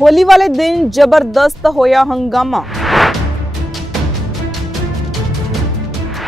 ਹੋਲੀ ਵਾਲੇ ਦਿਨ ਜ਼ਬਰਦਸਤ ਹੋਇਆ ਹੰਗਾਮਾ।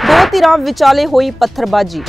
ਦੋ ਧਿਰਾਂ ਵਿਚਾਲੇ ਹੋਈ ਪੱਥਰਬਾਜ਼ੀ।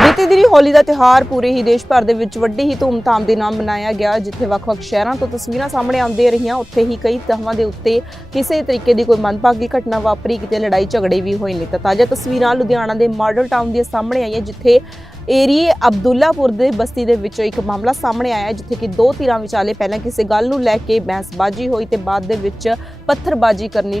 ਬੀਤੀ ਦਿਨੀ ਹੋਲੀ ਦਾ ਤਿਉਹਾਰ ਪੂਰੇ ਹੀ ਦੇਸ਼ ਭਰ ਦੇ ਵਿੱਚ ਵੱਡੀ ਹੀ ਧੂਮਧਾਮ ਦੇ ਨਾਲ ਮਨਾਇਆ ਗਿਆ, ਜਿੱਥੇ ਵੱਖ-ਵੱਖ ਸ਼ਹਿਰਾਂ ਤੋਂ ਤਸਵੀਰਾਂ ਸਾਹਮਣੇ ਆਉਂਦੀਆਂ ਰਹੀਆਂ। ਉੱਥੇ ਹੀ ਕਈ ਥਾਵਾਂ ਦੇ ਉੱਤੇ ਕਿਸੇ ਤਰੀਕੇ ਦੀ ਕੋਈ ਮੰਦਭਾਗੀ ਘਟਨਾ ਵਾਪਰੀ, ਕਿਤੇ ਲੜਾਈ ਝਗੜੇ ਵੀ ਹੋਏ ਨੇ। ਤਾਂ ਤਾਜ਼ਾ ਤਸਵੀਰਾਂ ਲੁਧਿਆਣਾ ਦੇ ਮਾਡਲ ਟਾਊਨ ਦੀਆਂ ਸਾਹਮਣੇ ਆਈਆਂ, ਜਿੱਥੇ ਏਰੀਏ ਅਬਦੁੱਲਾਪੁਰ ਦੇ ਬਸਤੀ ਦੇ ਵਿੱਚੋਂ ਇੱਕ ਮਾਮਲਾ ਸਾਹਮਣੇ ਆਇਆ ਜਿੱਥੇ ਕਿ ਦੋ ਧਿਰਾਂ ਵਿਚਾਲੇ ਪਹਿਲਾਂ ਕਿਸੇ ਗੱਲ ਨੂੰ ਲੈ ਕੇ ਬਹਿਸਬਾਜ਼ੀ ਹੋਈ ਤੇ ਬਾਅਦ ਦੇ ਵਿੱਚ ਪੱਥਰਬਾਜ਼ੀ ਕਰਨੀ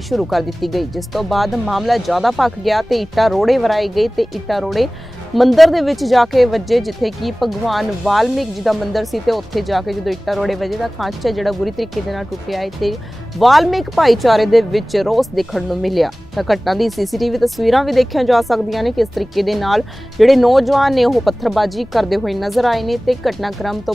ਸ਼ੁਰੂ ਕਰ ਦਿੱਤੀ ਗਈ, ਜਿਸ ਤੋਂ ਬਾਅਦ ਮਾਮਲਾ ਜ਼ਿਆਦਾ ਭਖ ਗਿਆ ਤੇ ਇੱਟਾਂ ਰੋੜੇ ਵਰਾਏ ਗਏ ਤੇ ਇੱਟਾਂ ਰੋੜੇ ਮੰਦਿਰ ਦੇ ਵਿੱਚ ਜਾ ਕੇ ਵੱਜੇ ਜਿੱਥੇ ਕਿ ਭਗਵਾਨ ਵਾਲਮੀਕ ਜੀ ਦਾ ਮੰਦਿਰ ਸੀ ਤੇ ਉੱਥੇ ਜਾ ਕੇ ਜਦੋਂ ਇੱਟਾਂ ਰੋੜੇ ਵੱਜੇ ਕੱਚ ਹੈ ਜਿਹੜਾ ਬੁਰੀ ਤਰੀਕੇ ਦੇ ਨਾਲ ਟੁੱਟਿਆ ਹੈ ਤੇ ਵਾਲਮੀਕ ਭਾਈਚਾਰੇ ਦੇ ਵਿੱਚ ਰੋਸ ਦੇਖਣ ਨੂੰ ਮਿਲਿਆ। ਤਾਂ ਘਟਨਾ ਦੀ ਸੀਸੀਟੀਵੀ ਤਸਵੀਰਾਂ ਵੀ ਦੇਖੀਆਂ ਜਾ ਸਕਦੀਆਂ ਨੇ ਕਿਸ ਤਰੀਕੇ ਦੇ ਨਾਲ ਜਿਹੜੇ ਨੌਜਵਾਨ ਨੇ ਉਹ ਪੱਥਰਬਾਜ਼ੀ ਕਰਦੇ ਹੋਏ ਨਜ਼ਰ ਆਏ ਨੇ ਤੇ ਘਟਨਾਕ੍ਰਮ ਤੋਂ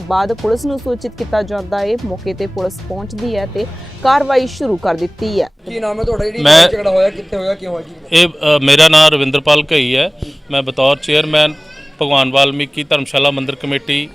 ਬਾਅਦ ਪੁਲਿਸ ਨੂੰ ਸੂਚਿਤ ਕੀਤਾ ਜਾਂਦਾ ਹੈ। ਮੌਕੇ ਤੇ ਪੁਲਿਸ ਪਹੁੰਚਦੀ ਹੈ ਤੇ ਕਾਰਵਾਈ ਸ਼ੁਰੂ ਕਰ ਦਿੱਤੀ ਹੈ। ਕੀ ਨਾਮ ਹੈ ਤੁਹਾਡਾ? ਜਿਹੜੀ ਝਗੜਾ ਹੋਇਆ ਕਿੱਥੇ ਹੋਇਆ ਕਿਉਂ ਹੋਇਆ? ਇਹ ਅ, ਮੇਰਾ ਨਾਮ ਰਵਿੰਦਰਪਾਲ ਘਈ ਹੈ। ਮੈਂ ਬਤੌਰ ਚੇਅਰਮੈਨ ਭਗਵਾਨ ਵਾਲਮੀਕੀ ਧਰਮਸ਼ਾਲਾ ਮੰਦਿਰ ਕਮੇਟੀ,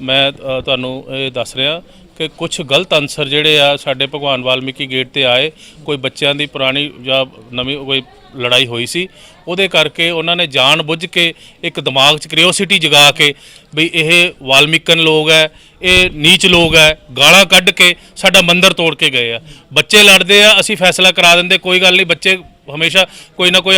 ਮੈਂ ਤੁਹਾਨੂੰ ਇਹ ਦੱਸ ਰਿਹਾ ਕਿ ਕੁਝ ਗਲਤ ਅਨਸਰ ਜਿਹੜੇ ਆ ਸਾਡੇ ਭਗਵਾਨ ਵਾਲਮੀਕੀ ਗੇਟ ਤੇ ਆਏ, ਕੋਈ ਬੱਚਿਆਂ ਦੀ ਪੁਰਾਣੀ ਜਾਂ ਨਵੀਂ ਕੋਈ ਲੜਾਈ ਹੋਈ ਸੀ, ਉਹਦੇ ਕਰਕੇ ਉਹਨਾਂ ਨੇ ਜਾਣ ਬੁੱਝ ਕੇ ਇੱਕ ਦਿਮਾਗ 'ਚ ਕਰਿਓਸਿਟੀ ਜਗਾ ਕੇ ਵੀ ਇਹ ਵਾਲਮੀਕਨ ਲੋਕ ਹੈ, ਇਹ ਨੀਚ ਲੋਕ ਹੈ, ਗਾਲਾਂ ਕੱਢ ਕੇ ਸਾਡਾ ਮੰਦਿਰ ਤੋੜ ਕੇ ਗਏ ਆ। ਬੱਚੇ ਲੜਦੇ ਆ, ਅਸੀਂ ਫੈਸਲਾ ਕਰਾ ਦਿੰਦੇ, ਕੋਈ ਗੱਲ ਨਹੀਂ, ਬੱਚੇ ਹਮੇਸ਼ਾ ਕੋਈ ਨਾ ਕੋਈ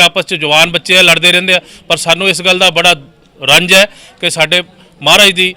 ਆਪਸ 'ਚ ਜਵਾਨ ਬੱਚੇ ਆ ਲੜਦੇ ਰਹਿੰਦੇ ਆ। ਪਰ ਸਾਨੂੰ ਇਸ ਗੱਲ ਦਾ ਬੜਾ ਰੰਜ ਹੈ ਕਿ ਸਾਡੇ ਮਹਾਰਾਜ ਦੀ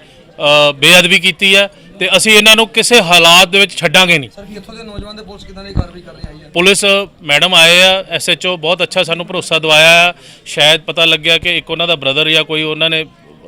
ਬੇਅਦਬੀ ਕੀਤੀ ਹੈ ਤੇ ਅਸੀਂ ਇਹਨਾਂ ਨੂੰ ਕਿਸੇ ਹਾਲਾਤ ਦੇ ਵਿੱਚ ਛੱਡਾਂਗੇ ਨਹੀਂ। ਸਰ ਕੀ ਇੱਥੋਂ ਦੇ ਨੌਜਵਾਨ ਦੇ ਪੁਲਿਸ ਕਿਦਾਂ ਦੀ ਕਾਰਵਾਈ ਕਰ ਰਹੀ ਆਈ ਹੈ? ਪੁਲਿਸ ਮੈਡਮ ਆਏ ਆ ਐਸਐਚਓ ਬਹੁਤ ਅੱਛਾ ਸਾਨੂੰ ਭਰੋਸਾ ਦਵਾਇਆ ਸ਼ਾਇਦ ਪਤਾ ਲੱਗਿਆ ਕਿ ਇੱਕ ਉਹਨਾਂ ਦਾ ਬ੍ਰਦਰ ਜਾਂ ਕੋਈ ਉਹਨਾਂ ਨੇ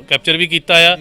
ਕੈਪਚਰ ਵੀ ਕੀਤਾ ਆ।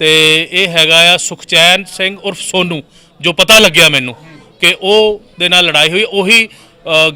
ਤੇ ਇਹ ਹੈਗਾ ਆ ਸੁਖਚੈਨ ਸਿੰਘ ਉਰਫ ਸੋਨੂ ਜੋ ਪਤਾ ਲੱਗਿਆ ਮੈਨੂੰ ਕਿ ਉਹ ਦੇ ਨਾਲ ਲੜਾਈ ਹੋਈ। ਉਹੀ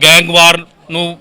ਗੈਂਗਵਾਰ ਨੂੰ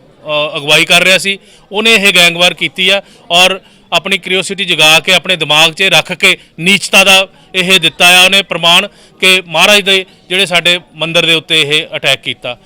ਅਗਵਾਈ ਕਰ ਰਿਹਾ ਸੀ। ਉਹਨੇ ਇਹ ਗੈਂਗਵਾਰ ਕੀਤੀ ਆ ਔਰ ਆਪਣੀ ਕਿਉਰਿਓਸਿਟੀ ਜਗਾ ਕੇ, ਆਪਣੇ ਦਿਮਾਗ 'ਚ ਰੱਖ ਕੇ ਨੀਚਤਾ ਦਾ ਇਹ ਦਿੱਤਾ ਆ। ਉਹਨੇ ਪ੍ਰਮਾਣ ਕਿ ਮਹਾਰਾਜ ਦੇ ਜਿਹੜੇ ਸਾਡੇ ਮੰਦਿਰ ਦੇ ਉੱਤੇ ਇਹ ਅਟੈਕ ਕੀਤਾ।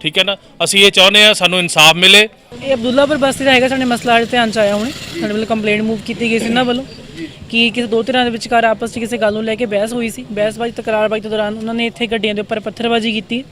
ਠੀਕ ਹੈ ਨਾ? ਅਸੀਂ ਇਹ ਚਾਹੁੰਦੇ ਆ ਸਾਨੂੰ ਇਨਸਾਫ ਮਿਲੇ। ਇਹ ਅਬਦੁੱਲਾਪੁਰ ਬਸਤੀ ਦਾ ਹੈਗਾ, ਸਾਡੇ ਮਸਲਾ ਅੱਜ ਧਿਆਨ ਚ ਆਇਆ ਹੁਣੇ। ਸਾਡੇ ਵੱਲੋਂ ਕੰਪਲੇਂਟ ਮੂਵ ਕੀਤੀ ਗਈ ਸੀ ਇਹਨਾਂ ਵੱਲੋਂ। ਕਿ ਕਿਸੇ ਦੋ ਧਿਰਾਂ ਦੇ ਵਿਚਕਾਰ ਆਪਸ ਵਿੱਚ ਕਿਸੇ ਗੱਲ ਨੂੰ ਲੈ ਕੇ ਬਹਿਸ ਹੋਈ ਸੀ। ਬਹਿਸਬਾਜ਼ੀ ਤਕਰਾਰਬਾਜ਼ੀ ਤੋਂ ਦੌਰਾਨ ਉਹਨਾਂ ਨੇ ਇੱਥੇ ਗੱਡੀਆਂ ਦੇ ਉੱਪਰ ਪੱਥਰਬਾਜ਼ੀ ਕੀਤੀ।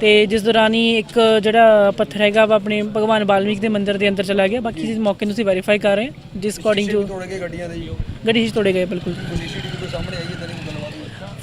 ਤੇ ਜਿਸ ਦੌਰਾਨ ਹੀ ਇੱਕ ਜਿਹੜਾ ਪੱਥਰ ਹੈਗਾ ਵਾ ਆਪਣੇ ਭਗਵਾਨ ਵਾਲਮੀਕ ਦੇ ਮੰਦਿਰ ਦੇ ਅੰਦਰ ਚਲਾ ਗਿਆ। ਬਾਕੀ ਇਸ ਮੌਕੇ ਨੂੰ ਅਸੀਂ ਵੈਰੀਫਾਈ ਕਰ ਰਹੇ ਹਾਂ ਜਿਸ ਅਕੋਰਡਿੰਗ ਜੋ ਤੋੜ ਕੇ ਗੱਡੀਆਂ ਦੇ ਜੀ ਗੱਡੀ ਹੀ ਤੋੜੇ ਗਏ ਬਿਲਕੁਲ।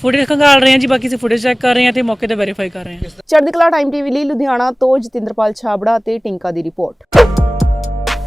ਫੁਟੇਜ ਖੰਗਾਲ ਰਹੇ ਹਾਂ ਜੀ ਬਾਕੀ ਅਸੀਂ ਫੁਟੇਜ ਚੈੱਕ ਕਰ ਰਹੇ ਹਾਂ ਤੇ ਮੌਕੇ ਤੇ ਵੈਰੀਫਾਈ ਕਰ ਰਹੇ ਹਾਂ। ਚੜ੍ਹਦੀ ਕਲਾ ਟਾਈਮ ਟੀਵੀ ਲਈ ਲੁਧਿਆਣਾ ਤੋਂ ਜਤਿੰਦਰਪਾਲ ਛਾਬੜਾ ਤੇ ਟਿੰਕਾ ਦੀ ਰਿਪੋਰਟ।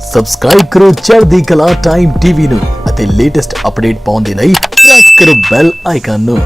ਸਬਸਕ੍ਰਾਈਬ ਕਰੋ ਚੜ੍ਹਦੀ ਕਲਾ ਟਾਈਮ ਟੀਵੀ ਨੂੰ ਅਤੇ ਲੇਟੈਸਟ ਅਪਡੇਟ ਪਾਉਣ ਦੇ ਲਈ ਪ੍ਰੈਸ ਕਰੋ ਬੈਲ ਆਈਕਨ ਨੂੰ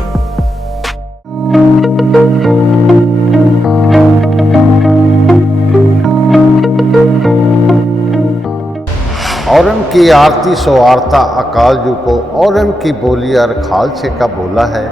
औरम की आरती सो आरता अकाल जू को औरम की बोली और खालसे का बोला है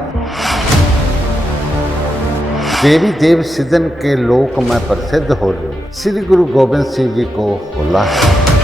देवी देव सिदन के लोक में प्रसिद्ध हो रहे श्री गुरु गोबिंद सिंह जी को होला है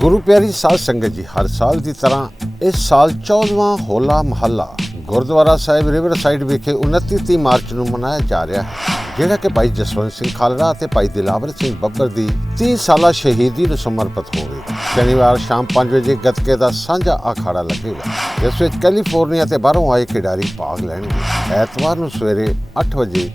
ਗੁਰੂ ਪਿਆਰੀ ਸਾਧ ਸੰਗਤ ਜੀ ਹਰ ਸਾਲ ਦੀ ਤਰ੍ਹਾਂ ਇਸ ਸਾਲ 14ਵਾਂ ਹੋਲਾ ਮਹੱਲਾ ਗੁਰਦੁਆਰਾ ਸਾਹਿਬ ਰਿਵਰ ਸਾਈਡ ਵਿਖੇ 29 ਤੀਹ ਮਾਰਚ ਨੂੰ ਮਨਾਇਆ ਜਾ ਰਿਹਾ ਹੈ ਜਿਹੜਾ ਕਿ ਭਾਈ ਜਸਵੰਤ ਸਿੰਘ ਖਾਲੜਾ ਅਤੇ ਭਾਈ ਦਿਲਾਵਰ ਸਿੰਘ ਬੱਬਰ ਦੀ 30 ਸਾਲਾ ਸ਼ਹੀਦੀ ਨੂੰ ਸਮਰਪਿਤ ਹੋਵੇਗਾ ਸ਼ਨੀਵਾਰ ਸ਼ਾਮ 5 ਵਜੇ ਗੱਤਕੇ ਦਾ ਸਾਂਝਾ ਅਖਾੜਾ ਲੱਗੇਗਾ, ਜਿਸ ਵਿੱਚ ਕੈਲੀਫੋਰਨੀਆ ਤੇ ਬਾਹਰੋਂ ਆਏ ਖਿਡਾਰੀ ਭਾਗ ਲੈਣਗੇ। ਐਤਵਾਰ ਨੂੰ ਸਵੇਰੇ 8 ਵਜੇ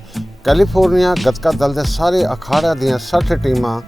ਕੈਲੀਫੋਰਨੀਆ ਗੱਤਕਾ ਦਲ ਦੇ ਸਾਰੇ ਅਖਾੜਿਆਂ ਦੀਆਂ 60 ਟੀਮਾਂ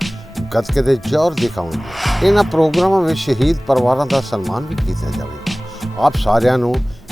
ਗੱਤਕੇ ਦੇ ਜ਼ੋਰ ਦਿਖਾਉਣਗੇ ਇਹਨਾਂ ਪ੍ਰੋਗਰਾਮਾਂ ਵਿੱਚ ਸ਼ਹੀਦ ਪਰਿਵਾਰਾਂ ਦਾ ਸਨਮਾਨ ਵੀ ਕੀਤਾ ਜਾਵੇਗਾ। ਆਪ ਸਾਰਿਆਂ ਨੂੰ